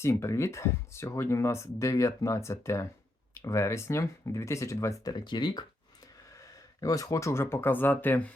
Всім привіт! Сьогодні у нас 19 вересня 2023 рік. І ось хочу вже показати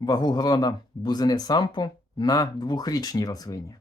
вагу грона бузини сампу на двохрічній рослині.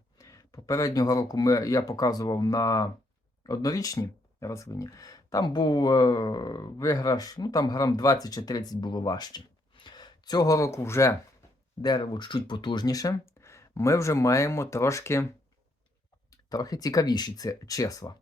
Попереднього року ми, я показував на однорічній рослині. Там був е, виграш, ну там грам 20 чи 30 було важче. Цього року вже дерево чуть потужніше. Ми вже маємо трошки трохи цікавіші це числа.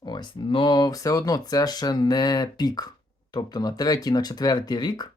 Ось. Но все одно це ще не пік. Тобто на третій, на четвертий рік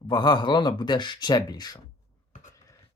вага грона буде ще більша.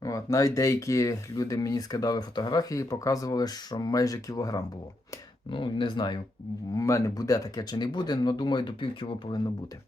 От, навіть деякі люди мені скидали фотографії, і показували, що майже кілограм було. Ну, не знаю, в мене буде таке чи не буде, але думаю, до пів кіло повинно бути.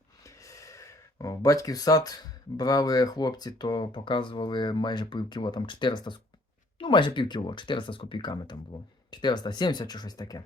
В батьків сад брали хлопці, то показували майже пів кіло, там 400 з- Ну, майже пів кіло, 400 з копійками там було. 470 чи щось таке.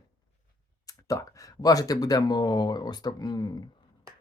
Так, важити будемо ось так, м,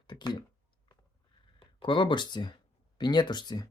такі коробочці, пінеточці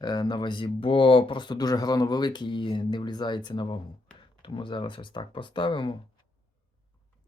е, на вазі, бо просто дуже гроно великий і не влізається на вагу. Тому зараз ось так поставимо.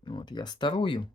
От я старую.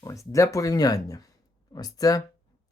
Ось, для порівняння. Ось це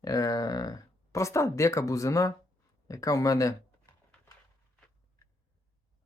е, проста дика бузина, яка в мене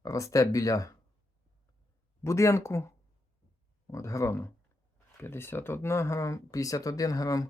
росте біля будинку. От грону. 51 грам, 51 грам.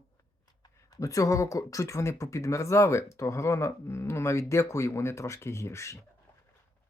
Ну, цього року чуть вони попідмерзали, то грона, ну, навіть декої, вони трошки гірші.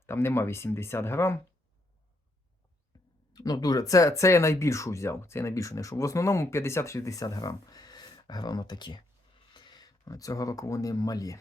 Там нема 80 грам. Ну, дуже. Це, це я найбільшу взяв. Це я найбільшу знайшов. В основному 50-60 грам. Грам такі. Цього року вони малі.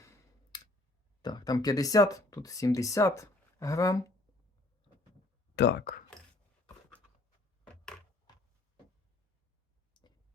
Так, там 50, тут 70 грам. Так.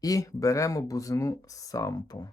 І беремо бузину сампо.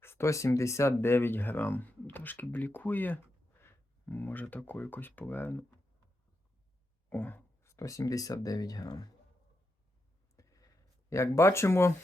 Сто сімдесят дев'ять грам. Трошки блікує. Може таку якусь поверну. О, 179 грам. Як бачимо,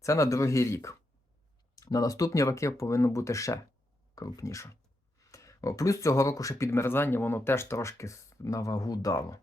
це на другий рік. На наступні роки повинно бути ще крупніше. Плюс цього року ще підмерзання, воно теж трошки на вагу дало.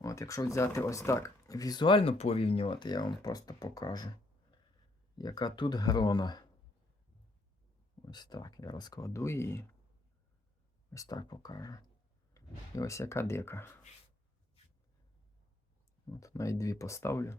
От, якщо взяти ось так візуально порівнювати, я вам просто покажу, яка тут грона. Ось так, я розкладу її. Ось так покажу. І ось яка дика. От, навіть дві поставлю.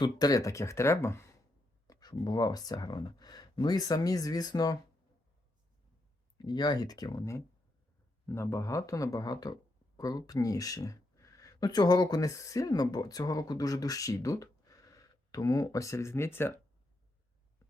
Тут три таких треба, щоб була ось ця грона. Ну і самі, звісно, ягідки вони набагато-набагато крупніші. Ну, цього року не сильно, бо цього року дуже дощі йдуть. Тому ось різниця.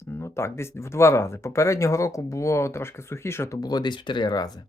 Ну так, десь в два рази. Попереднього року було трошки сухіше, то було десь в три рази.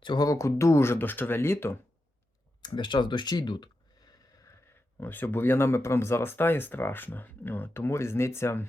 Цього року дуже дощове літо. Весь час дощі йдуть. Ось бур'янами прям заростає страшно. Тому різниця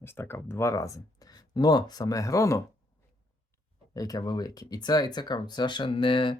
ось така в два рази. Но саме гроно, яке велике, і це, і це це ще не.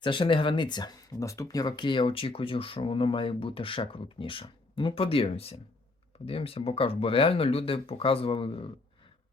Це ще не границя. В наступні роки я очікую, що воно має бути ще крупніше. Ну, подивимося. Подивимося, бо кажу, бо реально люди показували,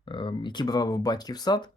е, які брали в батьків сад,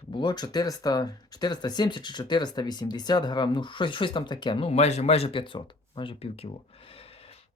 то було 400, 470 чи 480 грам, ну щось, щось там таке, ну майже, майже 500, майже пів кіло.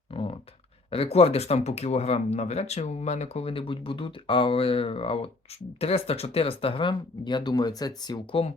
От. Рекорди ж там по кілограм навряд чи в мене коли-небудь будуть, але а от 300-400 грам, я думаю, це цілком,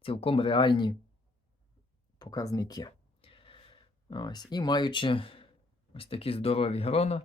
цілком реальні показники. Ось. І маючи ось такі здорові грона,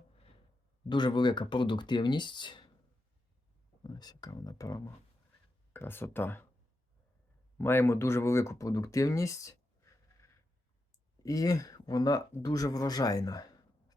дуже велика продуктивність. Ось яка вона прямо красота. Маємо дуже велику продуктивність. І вона дуже врожайна.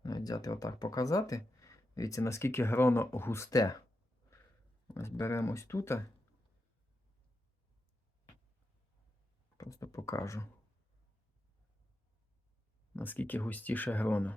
Навіть взяти отак показати. Дивіться, наскільки гроно густе. Ось беремо ось тут. Просто покажу. Наскільки густіше гроно.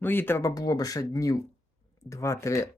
Ну, їй треба було би ще днів 2-3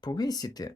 повисіти.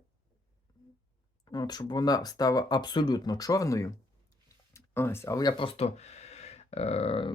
От, щоб вона стала абсолютно чорною. Ось, але я просто е,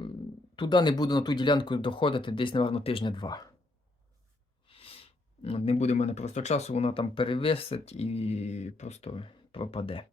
туди не буду на ту ділянку доходити десь, напевно, тижня-два. Не буде в мене просто часу, вона там перевисить і просто пропаде.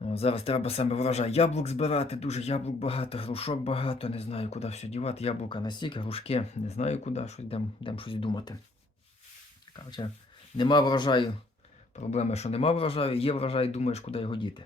Зараз треба саме врожай яблук збирати, дуже яблук багато, грушок багато, не знаю, куди все дівати. Яблука настільки, грушки, не знаю куди, щось йдемо щось думати. Коротше, нема врожаю. Проблема, що нема врожаю, є врожай, думаєш, куди його діти.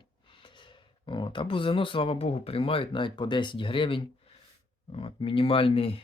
От. А бузину, слава Богу, приймають навіть по 10 гривень. От. Мінімальний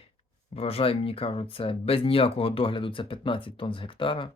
врожай, мені кажуть, це без ніякого догляду це 15 тонн з гектара.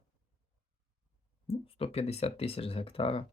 Ну, 150 тисяч з гектара.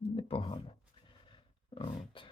Непогано. От.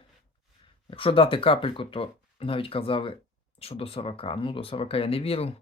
Якщо дати капельку, то навіть казали, що до 40. Ну, до 40 я не вірю.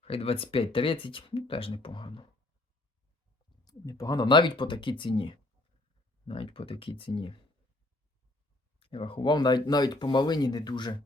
Хай 25-30, ну теж непогано. Непогано, навіть по такій ціні. Навіть по такій ціні. Я рахував, навіть, навіть по малині не дуже.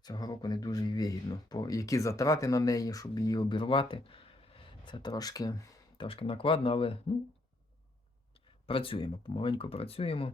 Цього року не дуже вигідно. По, які затрати на неї, щоб її обірвати. Це трошки, трошки накладно, але ну, працюємо, помаленьку працюємо.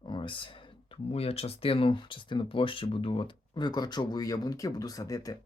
Ось. Тому я частину, частину площі буду от, викорчовую яблунки, буду садити,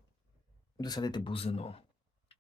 буду садити бузину.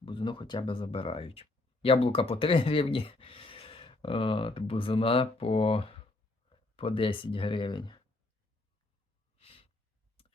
Бузину хоча б забирають. Яблука по 3 гривні, от, бузина по, по 10 гривень.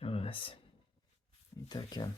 Ось. І таке.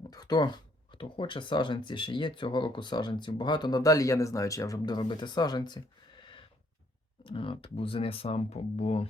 От хто, хто хоче саженці, ще є цього року саженців багато. Надалі я не знаю, чи я вже буду робити саженці. От, бузини сам, бо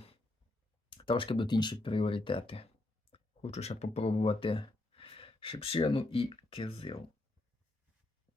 трошки будуть інші пріоритети. Хочу ще попробувати шипшину і кизил.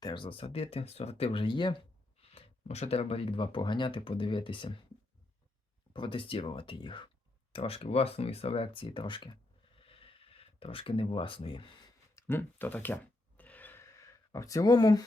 Теж засадити. Сорти вже є. Ну, ще треба рік-два поганяти, подивитися, протестувати їх. Трошки власної селекції, трошки, трошки не власної. Ну, то таке. А в цілому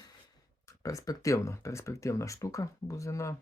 перспективна, перспективна штука бузина.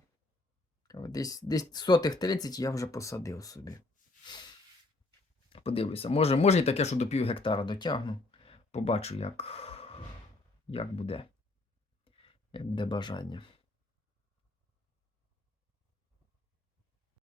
Десь, десь сотих 30 я вже посадив собі. Подивлюся. Може, може і таке, що до пів гектара дотягну. Побачу, як, як буде. Як буде бажання.